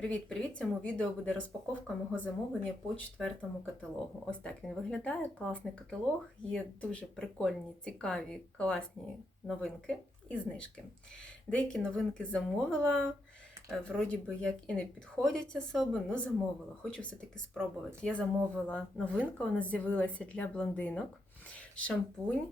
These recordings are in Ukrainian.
Привіт-привіт! Цьому відео буде розпаковка мого замовлення по четвертому каталогу. Ось так він виглядає. Класний каталог. Є дуже прикольні, цікаві, класні новинки і знижки. Деякі новинки замовила. е, Вроді би як і не підходять особи, але замовила. Хочу все-таки спробувати. Я замовила новинка, вона з'явилася для блондинок. Шампунь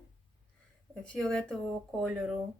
е, фіолетового кольору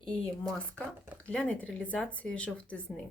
і маска для нейтралізації жовтизни.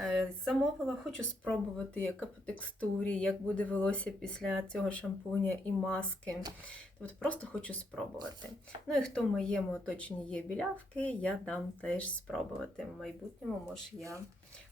Е, Замовила, хочу спробувати, яка по текстурі, як буде волосся після цього шампуня і маски. Тобто просто хочу спробувати. Ну і хто в моєму оточенні є білявки, я дам теж спробувати. В майбутньому, може, я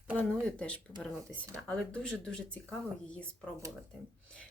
планую теж повернутися сюди. Але дуже-дуже цікаво її спробувати.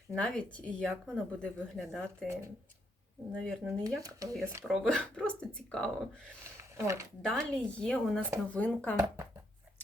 Навіть як вона буде виглядати, навірно, не як, але я спробую. Просто цікаво. От, Далі є у нас новинка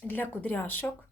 для кудряшок.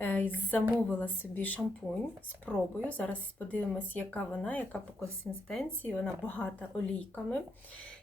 Е, Замовила собі шампунь, спробую. Зараз подивимось, яка вона, яка по консистенції. Вона багата олійками.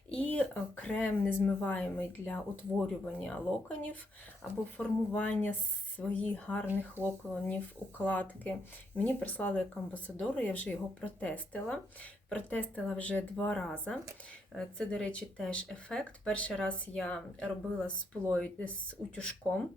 І е, крем незмиваємий для утворювання локонів або формування своїх гарних локонів, укладки. Мені прислали як амбасадору, я вже його протестила. Протестила вже два рази. Е, Це, до речі, теж ефект. Перший раз я робила з плою з утюжком.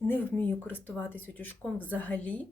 Не вмію користуватись утюжком взагалі.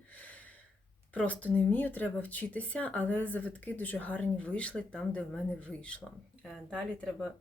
Просто не вмію, треба вчитися, але завитки дуже гарні вийшли там, де в мене вийшло. Е, Далі треба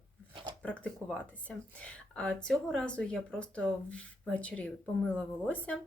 практикуватися. А цього разу я просто ввечері помила волосся,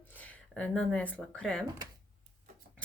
е, нанесла крем.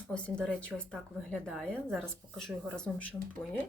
Ось він, до речі, ось так виглядає. Зараз покажу його разом з шампунем.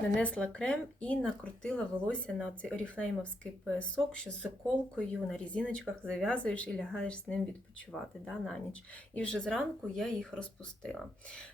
Нанесла крем і накрутила волосся на цей оріфлеймовський поясок, що з заколкою на різиночках зав'язуєш і лягаєш з ним відпочивати да, на ніч. І вже зранку я їх розпустила.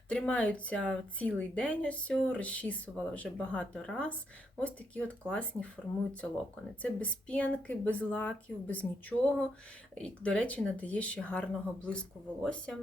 Тримаються цілий день, ось, розчісувала вже багато раз. Ось такі от класні формуються локони. Це без п'янки, без лаків, без нічого. І, до речі, надає ще гарного блиску волосся,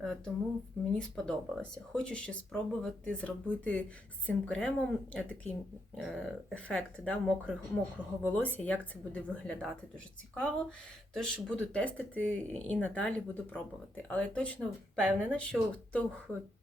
е, тому мені сподобалося. Хочу ще спробувати зробити з цим кремом е, такий е, ефект да, мокрого, мокрого волосся, як це буде виглядати. Дуже цікаво. Тож буду тестити і надалі буду пробувати. Але точно впевнена, що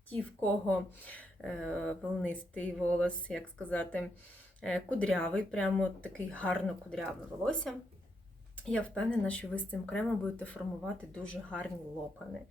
ті, в кого е, волнистий волос, як сказати, кудрявий, прямо такий гарно кудряве волосся. Я впевнена, що ви з цим кремом будете формувати дуже гарні локони.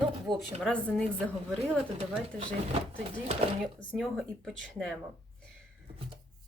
Ну, в общем, раз за них заговорила, то давайте вже тоді з нього і почнемо.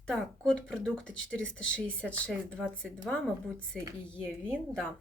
Так, код продукту 46622, мабуть, це і є він. Да,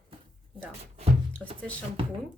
да. Ось це шампунь,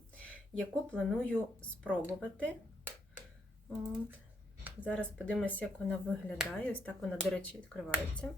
яку планую спробувати. От. Зараз подивимося, як вона виглядає. Ось так вона, до речі, відкривається.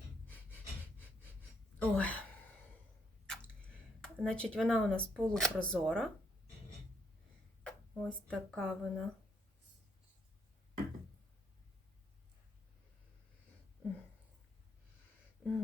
Ой. Значить, вона у нас полупрозора. Ось така вона.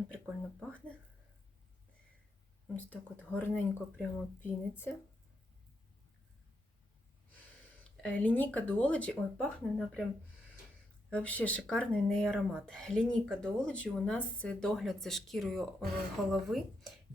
Прикольно пахне. Ось так от гарненько прямо піниться. Е, Лінійка Duology, ой, пахне вона прям Взагалі шикарний неї аромат. Лінійка Duology у нас це догляд за шкірою е, голови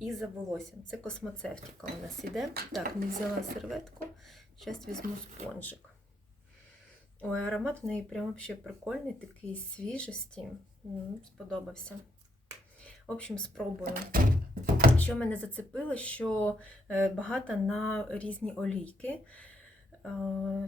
і за волоссям. Це космоцевтика у нас іде. Так, не взяла серветку. Зараз візьму спонжик. Ой, аромат в неї прям вообще прикольний, такий свіжості. Сподобався. В общем, спробую. Що мене зацепило, що е, багато на різні олійки,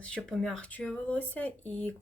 що пом'якчує волосся, і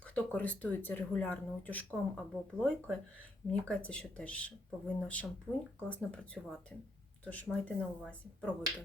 хто користується регулярно утюжком або плойкою, мені кажеться, що теж повинна шампунь класно працювати. Тож майте на увазі, пробуйте.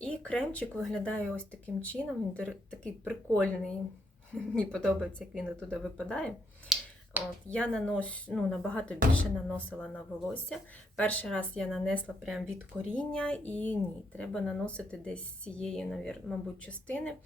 І кремчик виглядає ось таким чином. Він такий прикольний. Мені подобається, як він туди випадає. От, я наношу, ну, набагато більше наносила на волосся. Перший раз я нанесла прям від коріння і ні, треба наносити десь з цієї, мабуть, частини.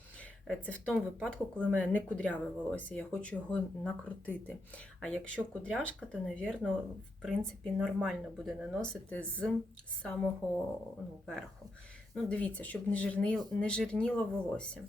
Е, Це в тому випадку, коли в мене не кудряве волосся, я хочу його накрутити. А якщо кудряшка, то, навірно, в принципі, нормально буде наносити з самого ну, верху. Ну, дивіться, щоб не, жирнило, не жирніло волосся.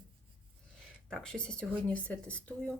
Так, щось я сьогодні все тестую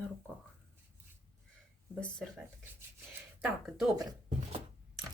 на руках. Без серветки. Так, добре.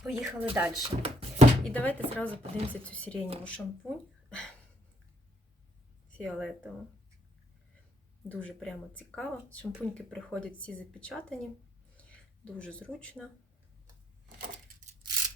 Поїхали далі. І давайте зразу подивимося цю сиреневу шампунь. фіолетово. Дуже прямо цікаво. Шампуньки приходять всі запечатані, дуже зручно.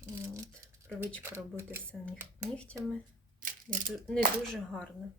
От. Привичка робити все нігтями. Не дуже гарно.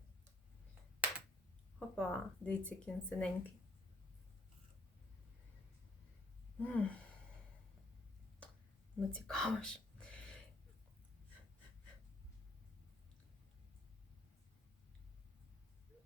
Опа, дивіться, який він синенький. М. Ну, цікаво ж.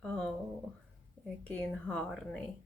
О, який він гарний.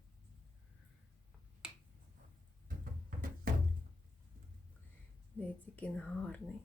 Дивіться, який він гарний.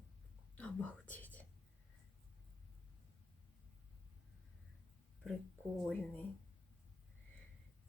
Обалдеть. Прикольний.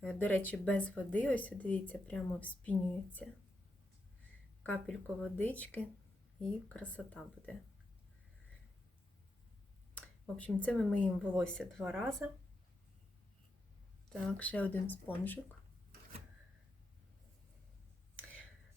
Е, До речі, без води, ось дивіться, прямо вспінюється. Капельку водички і красота буде. В общем, це ми миємо волосся два рази. Так, ще один спонжик.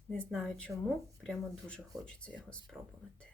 Не знаю чому, прямо дуже хочеться його спробувати.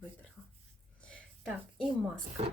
Витерла. Так, і маска.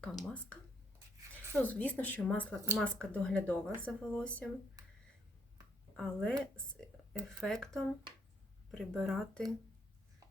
Така маска. Ну, звісно, що маска, маска доглядова за волоссям, але з ефектом прибирати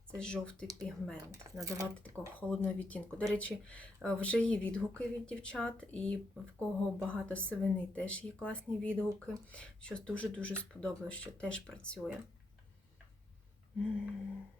цей жовтий пігмент, надавати такого холодного відтінку. До речі, е, вже є відгуки від дівчат, і в кого багато сивини, теж є класні відгуки. Щось дуже-дуже сподобалось, що теж працює.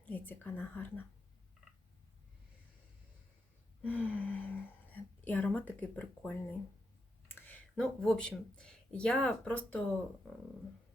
Дивіться, яка вона гарна. І аромат такий прикольний. Ну, в общем, я просто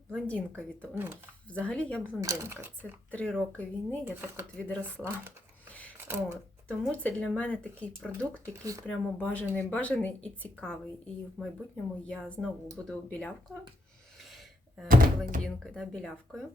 блондинка від ну, взагалі я блондинка. Це три роки війни, я так от відросла. От. Тому це для мене такий продукт, який прямо бажаний, бажаний і цікавий. І в майбутньому я знову буду білявкою, е, блондинкою, да, білявкою.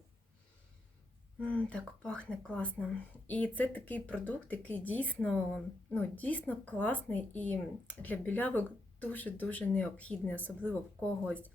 Так пахне класно. І це такий продукт, який дійсно, ну, дійсно класний і для білявок дуже-дуже необхідний, особливо в когось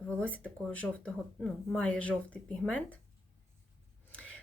волосся такого жовтого, ну, має жовтий пігмент,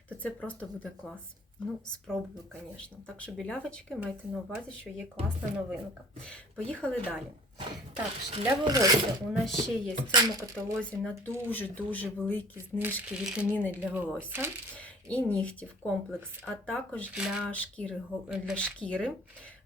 то це просто буде клас. Ну, спробую, звісно. Так що білявочки, майте на увазі, що є класна новинка. Поїхали далі. Так, для волосся у нас ще є в цьому каталозі на дуже-дуже великі знижки вітаміни для волосся і нігтів комплекс, а також для шкіри, для шкіри,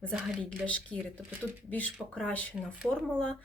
взагалі для шкіри. Тобто тут більш покращена формула,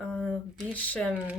е, більше,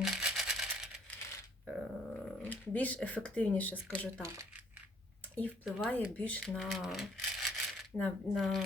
е, більш ефективніше, скажу так. І впливає більш на, на, на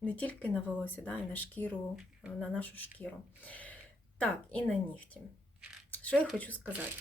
не тільки на волосся, да, і на шкіру, на нашу шкіру. Так, і на нігті. Що я хочу сказати?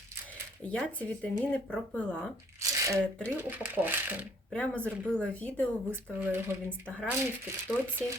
Я ці вітаміни пропила е, три упаковки. Прямо зробила відео, виставила його в інстаграмі, в Тіктоці,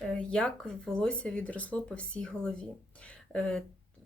е, як волосся відросло по всій голові.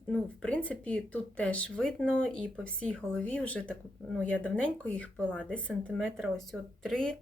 Ну, в принципі, тут теж видно, і по всій голові вже так, ну, я давненько їх пила, десь сантиметра ось от три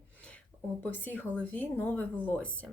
по всій голові нове волосся.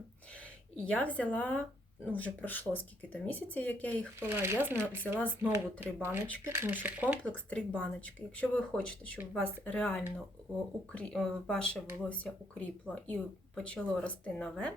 І я взяла, ну вже пройшло скільки то місяців, як я їх пила, я взяла знову три баночки, тому що комплекс три баночки. Якщо ви хочете, щоб у вас реально укрі... ваше волосся укріпло і почало рости нове,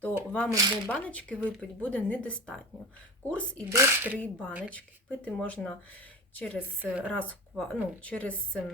то вам одної баночки випити буде недостатньо. Курс іде три баночки. Пити можна через е, раз ну, через ем,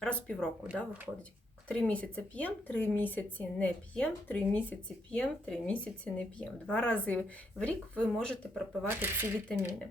раз в півроку, да, виходить. Три місяці п'ємо, три місяці не п'ємо, три місяці п'ємо, три місяці не п'ємо. Два рази в рік ви можете пропивати ці вітаміни.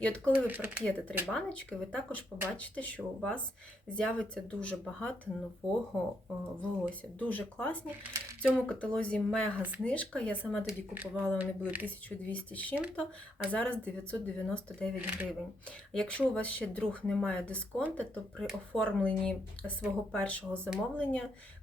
І от коли ви проп'єте три баночки, ви також побачите, що у вас з'явиться дуже багато нового волосся. Дуже класні. В цьому каталозі мега знижка. Я сама тоді купувала, вони були 1200 з чим-то, а зараз 999 гривень. Якщо у вас ще друг не має дисконту, то при оформленні свого першого замовлення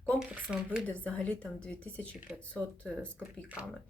комплекс вам вийде взагалі там 2500 з копійками.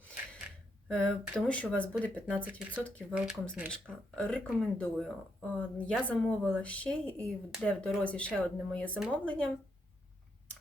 Е, Тому що у вас буде 15% велком знижка. Рекомендую. Е, Я замовила ще і де в дорозі ще одне моє замовлення.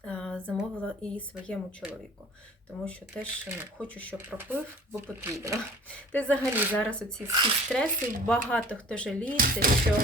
Е, Замовила і своєму чоловіку, тому що теж ну, хочу, щоб пропив, бо потрібно. Та взагалі зараз оці всі стреси, багато хто жаліється, що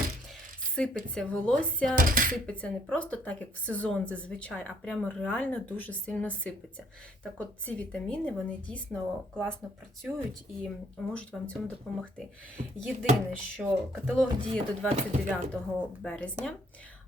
сипеться волосся, сипеться не просто так, як в сезон зазвичай, а прямо реально дуже сильно сипеться. Так от ці вітаміни вони дійсно класно працюють і можуть вам цьому допомогти. Єдине, що каталог діє до 29 березня,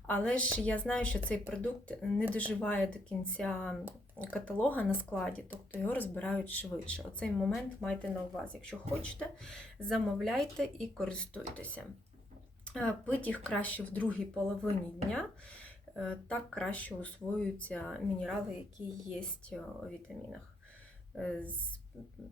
але ж я знаю, що цей продукт не доживає до кінця каталога на складі, тобто його розбирають швидше. Оцей момент майте на увазі. Якщо хочете, замовляйте і користуйтеся. Е, Пить їх краще в другій половині дня, е, так краще усвоюються мінерали, які є у вітамінах. Е, з-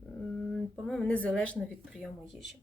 м, По-моєму, незалежно від прийому їжі.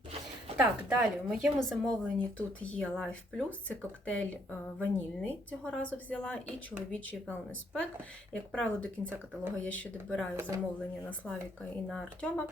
Так, далі в моєму замовленні тут є Life Plus, це коктейль ванільний цього разу взяла, і чоловічий Wellness Pack. Як правило, до кінця каталогу я ще добираю замовлення на Славіка і на Артема.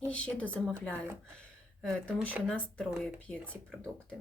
І ще дозамовляю, тому що нас троє п'є ці продукти.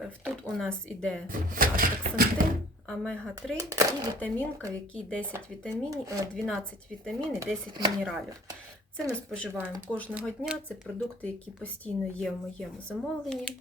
Е, Тут у нас іде астаксантин, омега-3 і вітамінка, в якій 10 вітамінів, е, 12 вітамін і 10 мінералів. Це ми споживаємо кожного дня. Це продукти, які постійно є в моєму замовленні.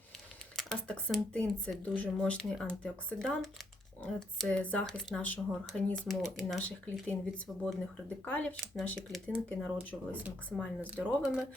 Астаксантин це дуже мощний антиоксидант. Е, Це захист нашого організму і наших клітин від свободних радикалів, щоб наші клітинки народжувалися максимально здоровими.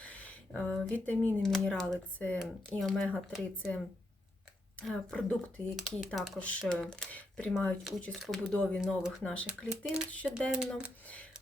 Е, Вітаміни, мінерали це і омега-3 це е, продукти, які також е, приймають участь в побудові нових наших клітин щоденно.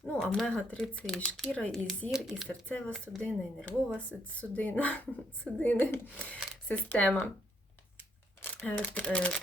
Ну, омега-3 це і шкіра, і зір, і серцева судина, і нервова судина, судини, система.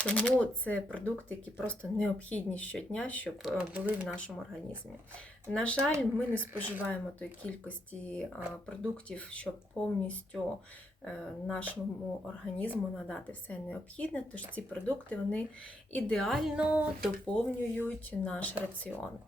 Тому це продукти, які просто необхідні щодня, щоб були в нашому організмі. На жаль, ми не споживаємо тої кількості продуктів, щоб повністю е, нашому організму надати все необхідне. Тож ці продукти вони ідеально доповнюють наш раціон.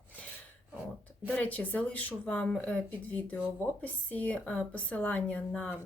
От. До речі, залишу вам е, під відео в описі е, посилання на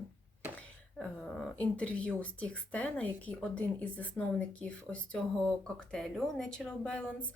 інтерв'ю Стіг Стена, який один із засновників ось цього коктейлю Natural Balance.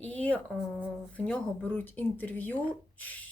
І е, в нього беруть інтерв'ю,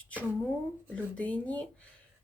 чому людині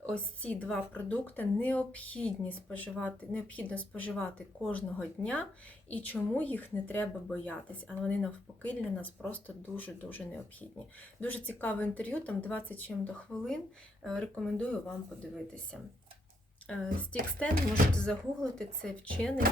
ось ці два продукти необхідні споживати, необхідно споживати кожного дня, і чому їх не треба боятись, а вони навпаки для нас просто дуже-дуже необхідні. Дуже цікаве інтерв'ю, там 20 чим до хвилин. Е, Рекомендую вам подивитися. Стік Стен можете загуглити, це вчений,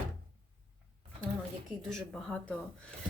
е, який дуже багато е,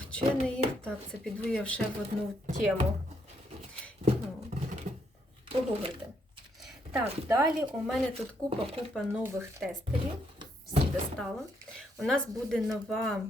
вчений. Так, це підвоює ще в одну тему. Ну, Погуглите. Так, далі у мене тут купа-купа нових тестерів. Всі достала. У нас буде нова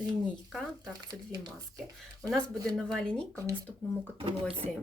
лінійка. Так, це дві маски. У нас буде нова лінійка в наступному каталозі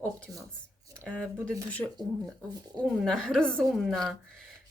Optimals. Е, Буде дуже умна, умна розумна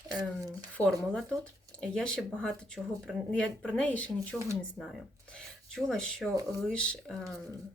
ем, формула тут. Я ще багато чого про я про неї ще нічого не знаю. Чула, що лише ем,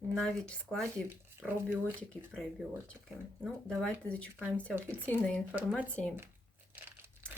навіть в складі пробіотики і пребіотики. Ну, давайте зачекаємося офіційної інформації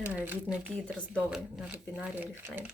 е, від Надії Дроздової на вебінарі Oriflame.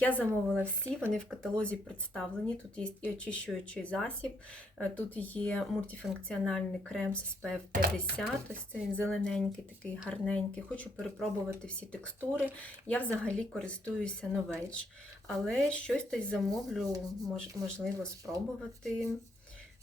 Я замовила всі, вони в каталозі представлені. Тут є і очищуючий засіб, е, тут є мультифункціональний крем з SPF 50, ось це він зелененький, такий гарненький. Хочу перепробувати всі текстури. Я взагалі користуюся Novage, але щось десь замовлю, мож- можливо, спробувати.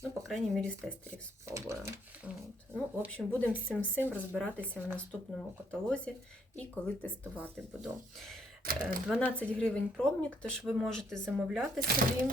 Ну, по крайній мірі, з тестерів спробую. От. Ну, в общем, будемо з цим всім розбиратися в наступному каталозі і коли тестувати буду. Е, 12 гривень пробник, тож ви можете замовляти собі.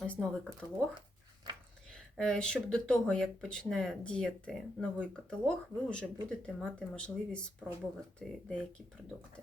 Ось новий каталог. Е, Щоб до того, як почне діяти новий каталог, ви вже будете мати можливість спробувати деякі продукти.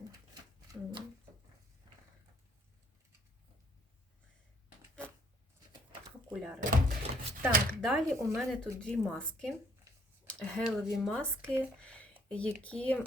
Окуляри. Так, далі у мене тут дві маски. Гелеві маски, які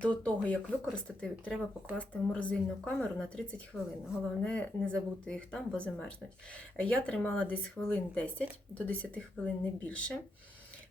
до того, як використати, треба покласти в морозильну камеру на 30 хвилин. Головне не забути їх там, бо замерзнуть. Я тримала десь хвилин 10, до 10 хвилин не більше.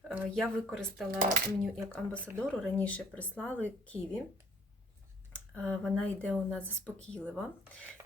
Е, Я використала мені як амбасадору, раніше прислали ківі. Е, Вона йде у нас заспокійлива.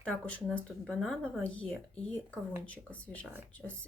Також у нас тут бананова є і кавунчик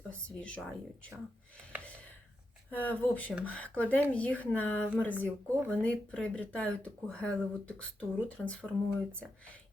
освіжаюча. Е, В общем, кладемо їх на морозилку, вони приобретають таку гелеву текстуру, трансформуються.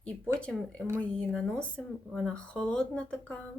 І потім ми її наносимо, вона холодна така,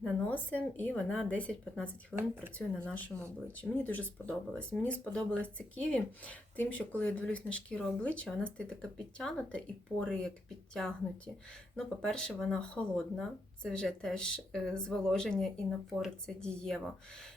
наносимо, і вона 10-15 хвилин працює на нашому обличчі. Мені дуже сподобалось. Мені сподобалось це ківі, тим, що коли я дивлюсь на шкіру обличчя, вона стає така підтягнута і пори як підтягнуті. Ну, по-перше, вона холодна, це вже теж е, зволоження і напори це дієво.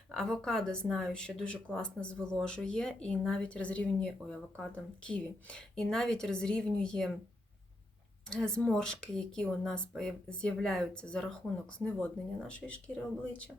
Авокадо знаю, що дуже класно зволожує і навіть розрівнює ой, авокадо, ківі, і навіть розрівнює е, зморшки, які у нас з'являються за рахунок зневоднення нашої шкіри обличчя.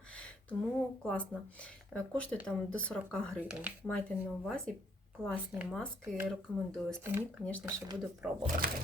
Тому класно. Е, Коштує там до 40 гривень. Майте на увазі. Класні маски, рекомендую. Останні, звісно, ще буду пробувати.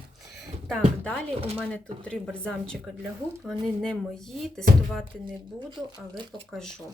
Так, далі у мене тут три бальзамчика для губ. Вони не мої, тестувати не буду, але покажу.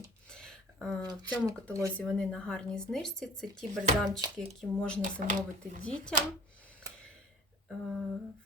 Е, В цьому каталозі вони на гарній знижці. Це ті бальзамчики, які можна замовити дітям. Е,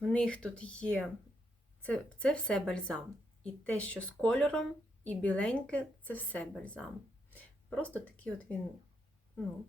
В них тут є це, це все бальзам. І те, що з кольором, і біленьке це все бальзам. Просто такий от він, ну,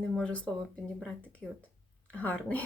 не можу слово підібрати, такий от гарний.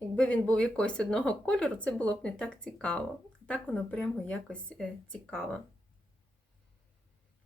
Якби він був якогось одного кольору, це було б не так цікаво. Так воно прямо якось е, цікаво.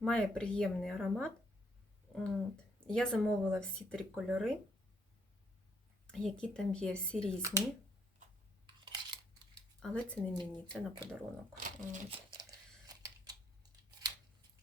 Має приємний аромат. Я замовила всі три кольори, які там є, всі різні. Але це не мені, це на подарунок. От.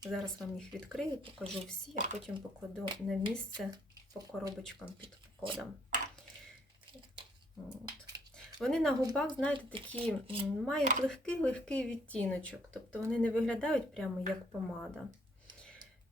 Зараз вам їх відкрию, покажу всі, а потім покладу на місце по коробочкам під кодом. От. Вони на губах, знаєте, такі мають легкий-легкий відтіночок, тобто вони не виглядають прямо як помада.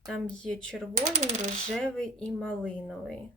Там є червоний, рожевий і малиновий.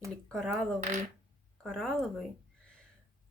Ілі кораловий, кораловий,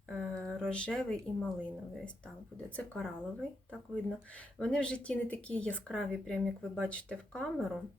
е, рожевий і малиновий. Ось так буде. Це кораловий, так видно. Вони в житті не такі яскраві, прям як ви бачите в камеру.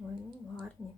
Ой, ну, гарні.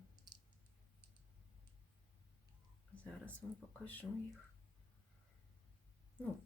Зараз вам покажу їх. Ну,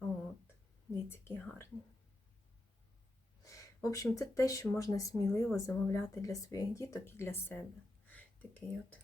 от, дивіться, які гарні. В общем, це те, що можна сміливо замовляти для своїх діток і для себе. Такий от.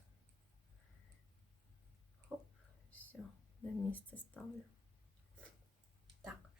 Хоп, все, на місце ставлю. Так.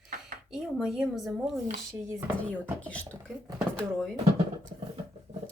І в моєму замовленні ще є дві отакі штуки здорові.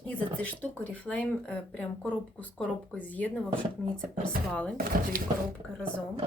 І за ці штуки Oriflame е, прям коробку з коробкою з'єднував, щоб мені це прислали. Дві коробки разом.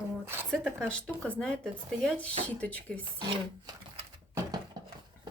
От. Це така штука, знаєте, от стоять щіточки всі,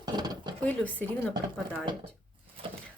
і пилю все рівно припадають.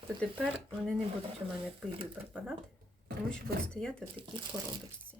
То тепер вони не будуть у мене пилю припадати, тому що будуть стояти в такій коробочці.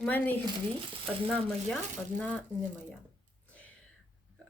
У мене їх дві: одна моя, одна не моя.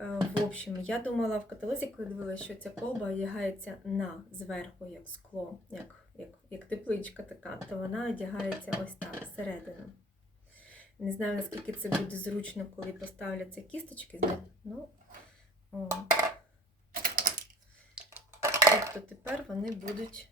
Е, В общем, я думала в каталозі, коли дивилася, що ця колба одягається на зверху, як скло, як, як, як тепличка така, то вона одягається ось так, всередину. Не знаю, наскільки це буде зручно, коли поставляться кісточки. Ну, о. Тобто тепер вони будуть.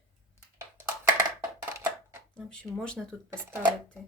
В общем, можна тут поставити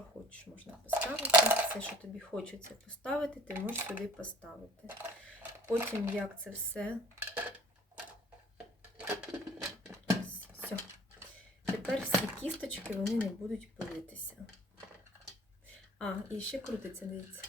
що хочеш, можна поставити. Все, що тобі хочеться поставити, ти можеш сюди поставити. Потім як це все. Все. Тепер всі кісточки вони не будуть пилитися. А, і ще крутиться, дивіться.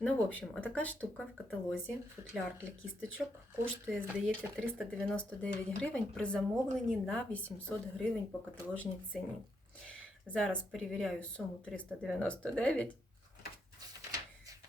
Ну, в общем, отака штука в каталозі, футляр для кісточок, коштує, здається, 399 гривень при замовленні на 800 гривень по каталожній ціні. Зараз перевіряю суму 399.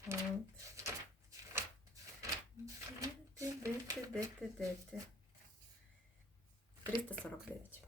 От. Де ти, де ти, де ти, де ти? 349.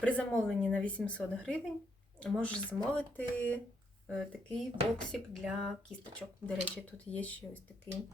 При замовленні на 800 гривень можеш замовити е, такий боксик для кісточок. До речі, тут є ще ось такий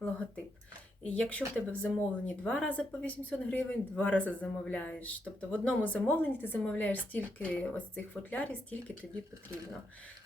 логотип. І якщо в тебе в замовленні два рази по 800 гривень, два рази замовляєш. Тобто в одному замовленні ти замовляєш стільки ось цих футлярів, стільки тобі потрібно.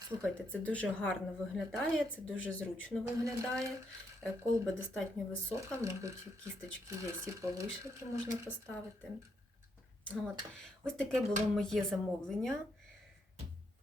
Слухайте, це дуже гарно виглядає, це дуже зручно виглядає. Е, Колба достатньо висока, мабуть, кісточки є всі повише, які можна поставити. От. Ось таке було моє замовлення.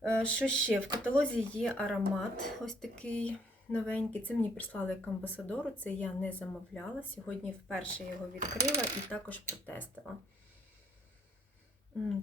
Е, Що ще? В каталозі є аромат, ось такий новенький. Це мені прислали як амбасадору, це я не замовляла. Сьогодні вперше його відкрила і також протестила.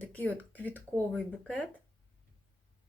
Такий от квітковий букет.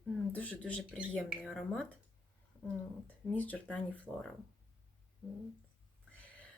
Дуже-дуже приємний аромат. Міс Джордані Флорал.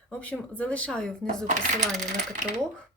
В общем, залишаю внизу посилання на каталог.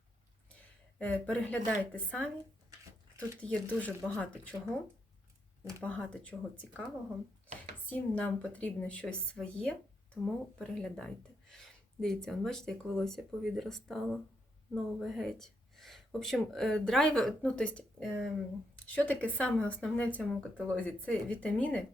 Е, Переглядайте самі. Тут є дуже багато чого, багато чого цікавого. Всім нам потрібно щось своє, тому переглядайте. Дивіться, он, бачите, як волосся повідростало. Нове геть. В общем, е, драйв, ну, тобто, ем, що таке саме основне в цьому каталозі? Це вітаміни.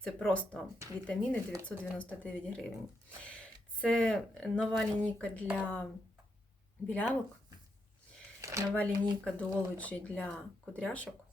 Це просто вітаміни 999 гривень. Це нова лінійка для білявок, нова лінійка Duology для кудряшок.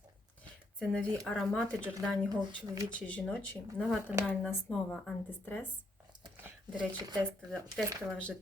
Це нові аромати Giordani Gold чоловічий жіночий, нова тональна основа антистрес. До речі, тестила, тестила вже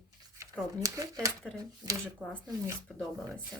пробники, тестери. Дуже класно, мені сподобалося.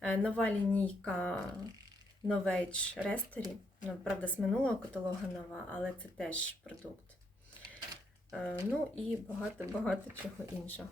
Е, Нова лінійка Novage Restory. Ну, правда, з минулого каталога нова, але це теж продукт. Е, Ну і багато-багато чого іншого.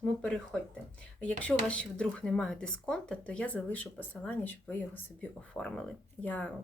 Тому переходьте. Якщо у вас ще вдруг немає дисконта, то я залишу посилання, щоб ви його собі оформили. Я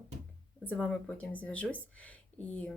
з вами потім зв'яжусь і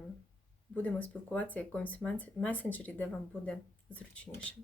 будемо спілкуватися в якомусь месенджері, де вам буде зручніше.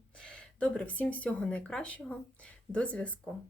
Добре, всім всього найкращого. До зв'язку.